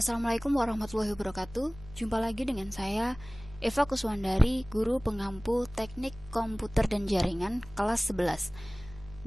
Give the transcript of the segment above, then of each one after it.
Assalamualaikum warahmatullahi wabarakatuh. Jumpa lagi dengan saya Eva Kuswandari, Guru Pengampu Teknik Komputer dan Jaringan kelas 11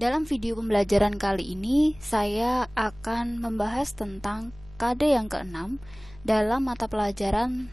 Dalam video pembelajaran kali ini Saya akan membahas tentang KD yang keenam Dalam mata pelajaran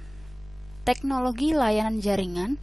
Teknologi Layanan Jaringan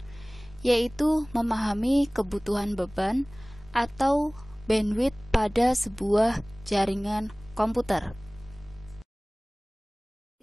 Yaitu memahami kebutuhan beban atau bandwidth pada sebuah jaringan komputer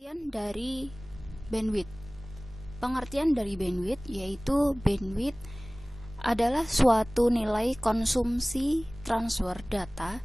Pengertian dari bandwidth Pengertian dari bandwidth yaitu bandwidth adalah suatu nilai konsumsi transfer data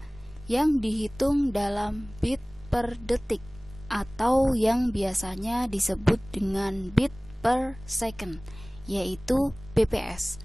yang dihitung dalam bit per detik atau yang biasanya disebut dengan bit per second yaitu BPS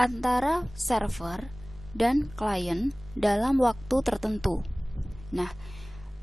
antara server dan klien dalam waktu tertentu. Nah,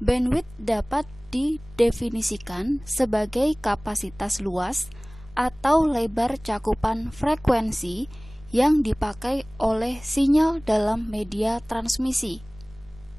bandwidth dapat didefinisikan sebagai kapasitas luas atau lebar cakupan frekuensi yang dipakai oleh sinyal dalam media transmisi.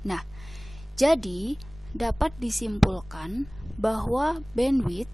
Nah, jadi dapat disimpulkan bahwa bandwidth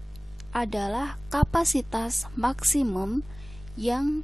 adalah kapasitas maksimum yang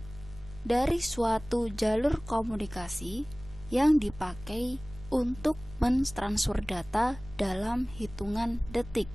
dari suatu jalur komunikasi yang dipakai untuk mentransfer data dalam hitungan detik.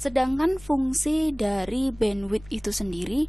Sedangkan fungsi dari bandwidth itu sendiri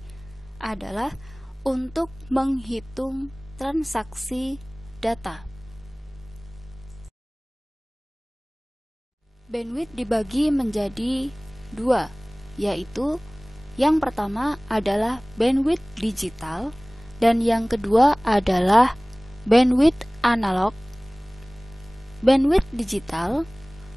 adalah untuk menghitung transaksi data. Bandwidth dibagi menjadi dua, yaitu yang pertama adalah bandwidth digital dan yang kedua adalah bandwidth analog Bandwidth digital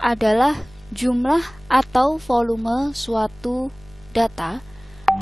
adalah jumlah atau volume suatu data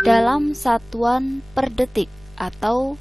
dalam satuan per detik atau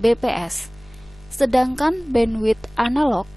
BPS. Sedangkan bandwidth analog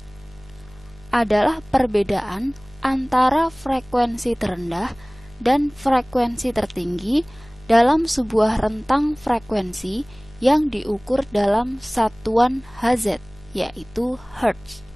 adalah perbedaan antara frekuensi terendah dan frekuensi tertinggi dalam sebuah rentang frekuensi yang diukur dalam satuan Hz, yaitu Hertz.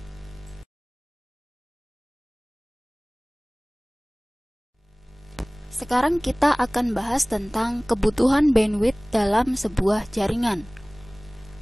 Sekarang kita akan bahas tentang kebutuhan bandwidth dalam sebuah jaringan.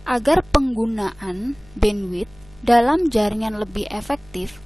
Agar penggunaan bandwidth dalam jaringan lebih efektif,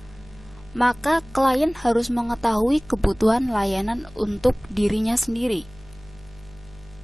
maka klien harus mengetahui kebutuhan layanan untuk dirinya sendiri,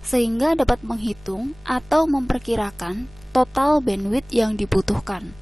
sehingga dapat menghitung atau memperkirakan total bandwidth yang dibutuhkan.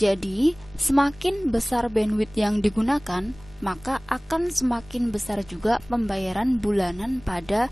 Jadi, semakin besar bandwidth yang digunakan, maka akan semakin besar juga pembayaran bulanan pada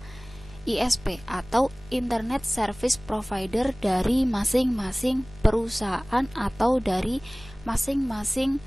ISP atau Internet Service Provider dari masing-masing perusahaan atau dari masing-masing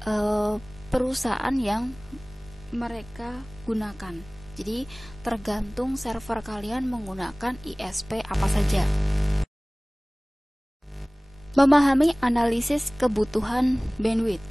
e, perusahaan yang mereka gunakan. Jadi tergantung server kalian menggunakan ISP apa saja. Memahami analisis kebutuhan bandwidth.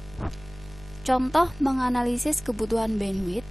Contoh menganalisis kebutuhan bandwidth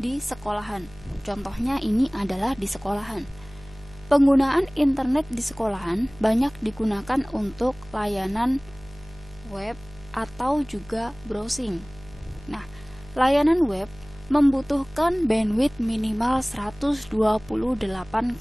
di sekolahan. Contohnya ini adalah di sekolahan. Penggunaan internet di sekolahan banyak digunakan untuk layanan web atau juga browsing. Nah, layanan web membutuhkan bandwidth minimal 128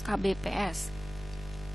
kbps.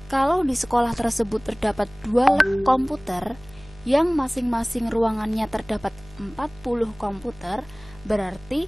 Kalau di sekolah tersebut terdapat dua komputer, yang masing-masing ruangannya terdapat 40 komputer, berarti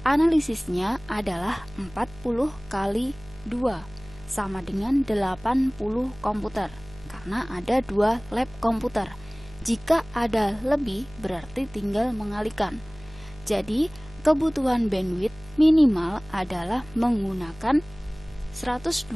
analisisnya adalah 40 kali 2 sama dengan 80 komputer karena ada dua lab komputer. Jika ada lebih berarti tinggal mengalikan. Jadi, kebutuhan bandwidth minimal adalah menggunakan 128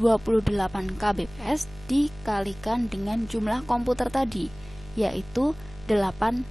kbps dikalikan dengan jumlah komputer tadi yaitu 80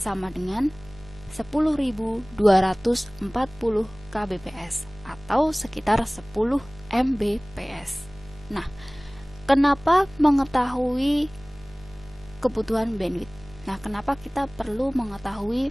sama dengan 10.240 kbps atau sekitar 10 mbps. Nah, kenapa mengetahui kebutuhan bandwidth? Nah, kenapa kita perlu mengetahui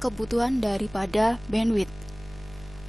kebutuhan daripada bandwidth?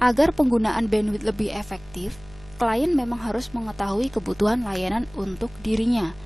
Agar penggunaan bandwidth lebih efektif, klien memang harus mengetahui kebutuhan layanan untuk dirinya,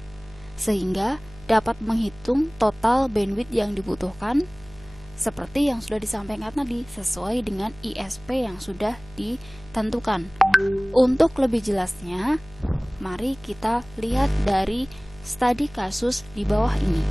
sehingga dapat menghitung total bandwidth yang dibutuhkan seperti yang sudah disampaikan tadi sesuai dengan ISP yang sudah ditentukan. Untuk lebih jelasnya, mari kita lihat dari studi kasus di bawah ini.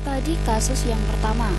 Studi kasus yang pertama.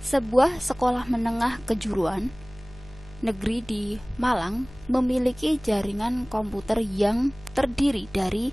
Sebuah sekolah menengah kejuruan negeri di Malang memiliki jaringan komputer yang terdiri dari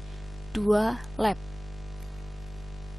dua lab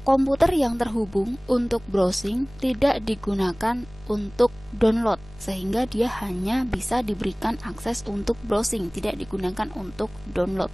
Komputer yang terhubung untuk browsing tidak digunakan untuk download, sehingga dia hanya bisa diberikan akses untuk browsing, tidak digunakan untuk download.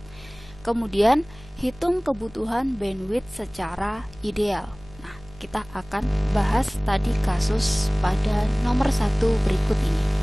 Kemudian, hitung kebutuhan bandwidth secara ideal. Nah, kita akan bahas tadi kasus pada nomor satu berikut ini.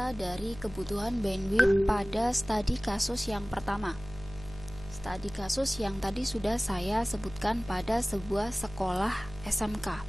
Menganalisa dari kebutuhan bandwidth pada studi kasus yang pertama studi kasus yang tadi sudah saya sebutkan pada sebuah sekolah SMK.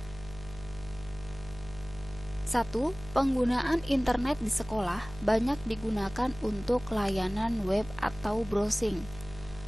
1. Penggunaan internet di sekolah banyak digunakan untuk layanan web atau browsing.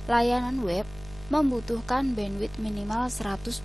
Layanan web membutuhkan bandwidth minimal 128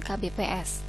kbps.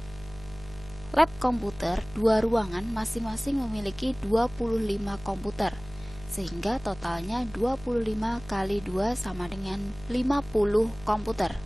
Lab komputer dua ruangan masing-masing memiliki 25 komputer sehingga totalnya 25 kali 2 sama dengan 50 komputer.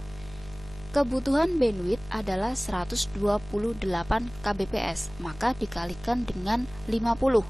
Kebutuhan bandwidth adalah 128 kbps, maka dikalikan dengan 50,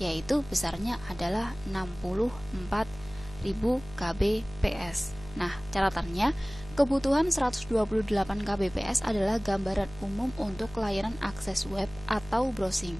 yaitu besarnya adalah 64.000 kbps. Nah, catatannya, kebutuhan 128 kbps adalah gambaran umum untuk layanan akses web atau browsing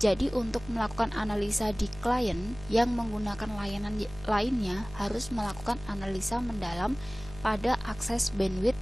jadi untuk melakukan analisa di klien yang menggunakan layanan lainnya harus melakukan analisa mendalam pada akses bandwidth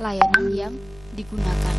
layanan yang digunakan.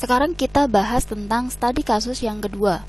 Sekarang kita bahas tentang studi kasus yang kedua.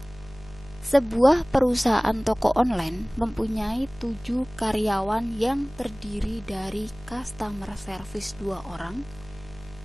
Sebuah perusahaan toko online mempunyai tujuh karyawan yang terdiri dari customer service dua orang,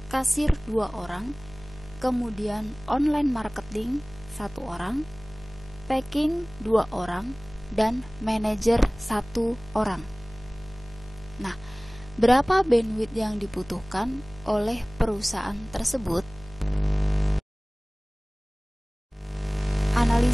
kasir dua orang, kemudian online marketing satu orang, packing dua orang, dan manajer satu orang. Nah, berapa bandwidth yang dibutuhkan oleh perusahaan tersebut?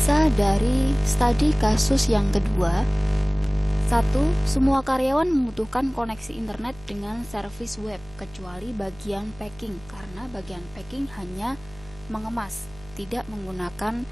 Analisa dari studi kasus yang kedua satu, semua karyawan membutuhkan koneksi internet dengan servis web kecuali bagian packing karena bagian packing hanya mengemas, tidak menggunakan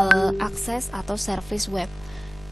uh, akses atau servis web.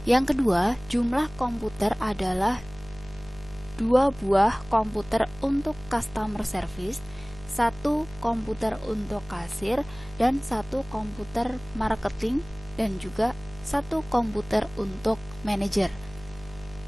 Yang kedua, jumlah komputer adalah dua buah komputer untuk customer service, satu komputer untuk kasir, dan satu komputer marketing, dan juga satu komputer untuk manajer.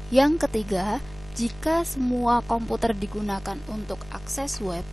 Yang ketiga, jika semua komputer digunakan untuk akses web,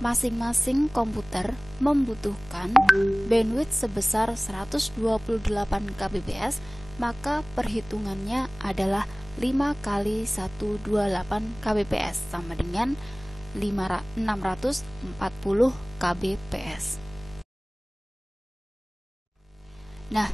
masing-masing komputer membutuhkan bandwidth sebesar 128 kbps, maka perhitungannya adalah 5 kali 128 kbps sama dengan 640 kbps. Nah,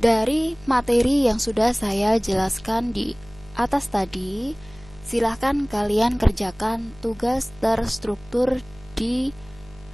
dari materi yang sudah saya jelaskan di atas tadi, silahkan kalian kerjakan tugas terstruktur di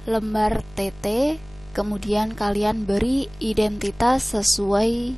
lembar TT, kemudian kalian beri identitas sesuai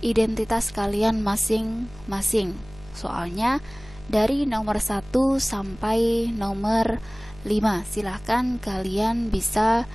identitas kalian masing-masing. Soalnya dari nomor 1 sampai nomor 5. Silahkan kalian bisa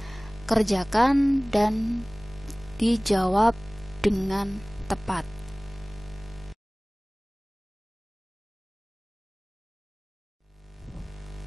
kerjakan dan dijawab dengan tepat.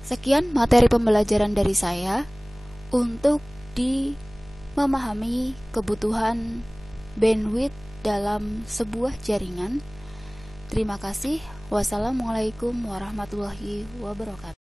Sekian materi pembelajaran dari saya untuk di memahami kebutuhan bandwidth dalam sebuah jaringan. Terima kasih. Wassalamualaikum warahmatullahi wabarakatuh.